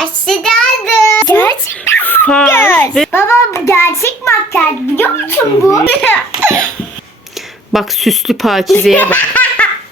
Derdim. Gerçekten makyaj. Baba bu gerçek makyaj biliyor musun bu? bak süslü pakizeye bak.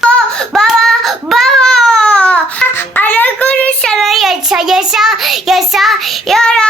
baba baba. Ana kuru sana yaşa yaşa yaşa yara.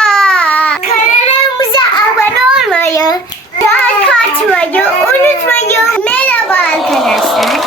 Kanalımıza abone olmayı, like atmayı unutmayın. Merhaba arkadaşlar.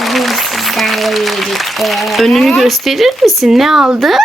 Bugün sizlerle birlikte Önünü gösterir misin? Ne aldın?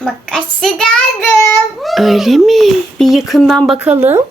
Makyaj derdim. Öyle mi? Bir yakından bakalım.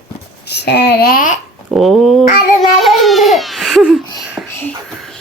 Şöyle Oo. Alın alın.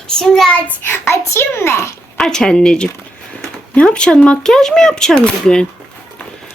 Şimdi aç, açayım mı? Aç anneciğim. Ne yapacaksın? Makyaj mı yapacaksın bugün?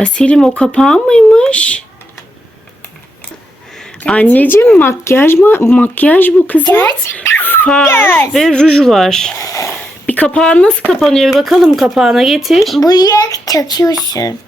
Ya Selim o kapağı mıymış? Anneciğim makyaj mı? Makyaj bu kızım. Gerçekten Far makyaj. ve ruj var. Bir kapağı nasıl kapanıyor? Bir bakalım kapağına getir. Buraya takıyorsun.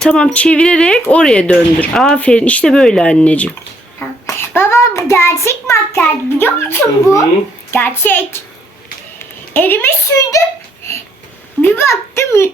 Tamam çevirerek oraya döndür. Aferin işte böyle anneciğim. Baba bu gerçek makyaj biliyor musun bu? Gerçek. Elime sürdüm. Bir baktım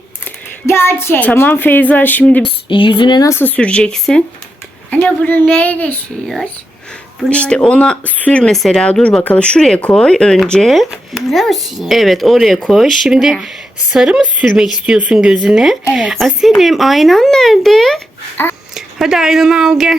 gerçek. Tamam Feyza şimdi yüzüne nasıl süreceksin? Anne bunu nerede sürüyoruz? Bunu İşte ona sür mesela dur bakalım şuraya koy önce. buna mı süreyim? Evet oraya koy. Şimdi Ha. sarı mı sürmek istiyorsun gözüne? Evet. Aselim aynan nerede? Ah. Hadi aynanı al gel.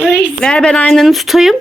Ver ben aynanı tutayım.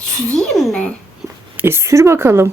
Süreyim mi? E, sür bakalım.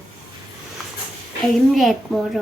Elim de hep mor oldu.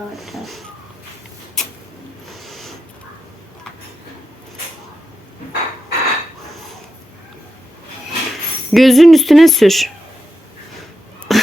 Gözün üstüne sür.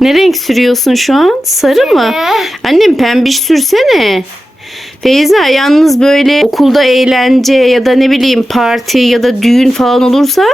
ne renk sürüyorsun şu an? Sarı mı? Annem pembiş sürsene. Feyza yalnız böyle okulda eğlence ya da ne bileyim parti ya da düğün falan olursa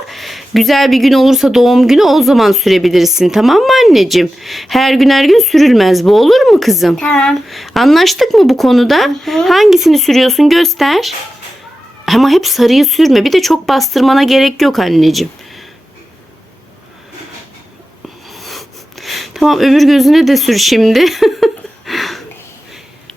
güzel bir gün olursa doğum günü o zaman sürebilirsin tamam mı anneciğim? Her gün her gün sürülmez bu olur mu kızım? Tamam. Anlaştık mı bu konuda? Hangisini sürüyorsun göster. Ama hep sarıyı sürme. Bir de çok bastırmana gerek yok anneciğim. Tamam öbür gözüne de sür şimdi.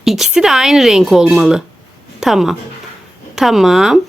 İkisi de aynı renk olmalı. Tamam. Tamam.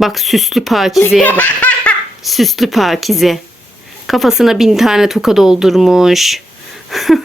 Bak süslü pakizeye bak. süslü pakize. Kafasına bin tane toka doldurmuş.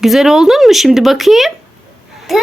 Güzel oldun mu şimdi bakayım? Dur.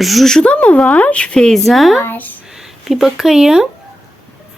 Ruju da mı var Feyza? Var. Bir bakayım.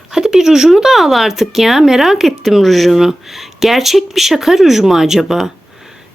Hadi bir rujunu da al artık ya. Merak ettim rujunu. Gerçek bir şaka ruj mu acaba?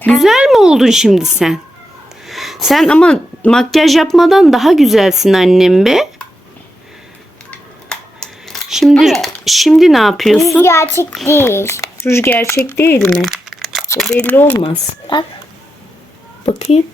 Güzel mi oldun şimdi sen? Sen ama makyaj yapmadan daha güzelsin annem be. Şimdi Evet. şimdi ne yapıyorsun? gerçek değil. Ruj gerçek değil mi? O belli olmaz. Bak. Bakayım.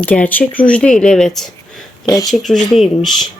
Gerçek ruj değil evet. Gerçek ruj değilmiş.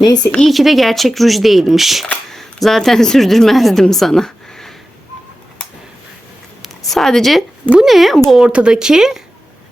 Neyse iyi ki de gerçek ruj değilmiş. Zaten sürdürmezdim sana. Sadece bu ne bu ortadaki?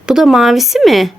Bu da mavisi mi?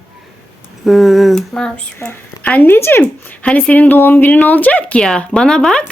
Hı. Mavi şu. Anneciğim hani senin doğum günün olacak ya bana bak.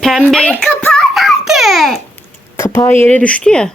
Pembe. Kapağı nerede? Kapağı yere düştü ya.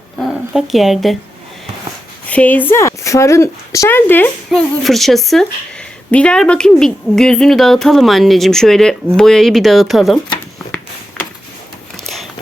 Bak yerde. Feyza farın nerede? Fırçası. Bir ver bakayım bir gözünü dağıtalım anneciğim. Şöyle boyayı bir dağıtalım.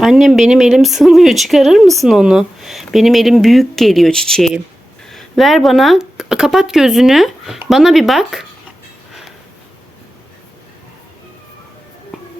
Annem benim elim sığmıyor. Çıkarır mısın onu? Benim elim büyük geliyor çiçeğim. Ver bana. Kapat gözünü. Bana bir bak.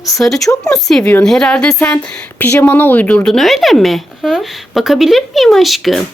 Sarı çok mu seviyorsun? Herhalde sen pijamana uydurdun öyle mi? Hı. Bakabilir miyim aşkım?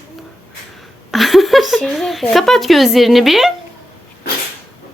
Kapat gözlerini bir.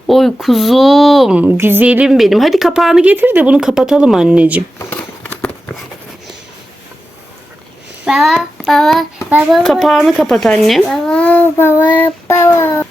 Oy kuzum, güzelim benim. Hadi kapağını getir de bunu kapatalım anneciğim. Baba baba baba. Kapağını kapat anne. Baba baba baba.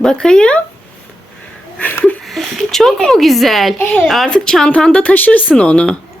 Bakayım. Çok mu güzel? Artık çantanda taşırsın onu.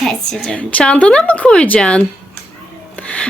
Taşırım. Çantana mı koyacaksın?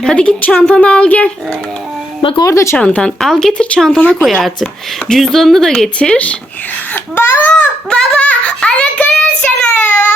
Hadi git çantanı al gel. Böyle. Bak orada çantan. Al getir çantana koy artık. Cüzdanını da getir. Baba, ara kırılsana.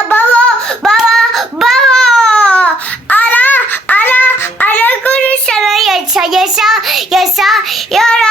Baba, baba, baba. Ara, ara, ara kırılsana. Yaşa, yaşa, yaşa, yara.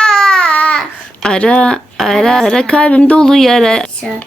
Ara ara ara kalbim dolu yara. Şa,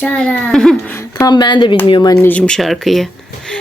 şara. Tam ben de bilmiyorum anneciğim şarkıyı.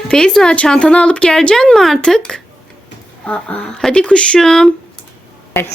Feyza çantanı alıp geleceksin mi artık? Aa. Hadi kuşum. Gel.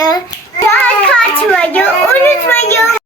unutmayın. Ders kaçmayı unutmayın.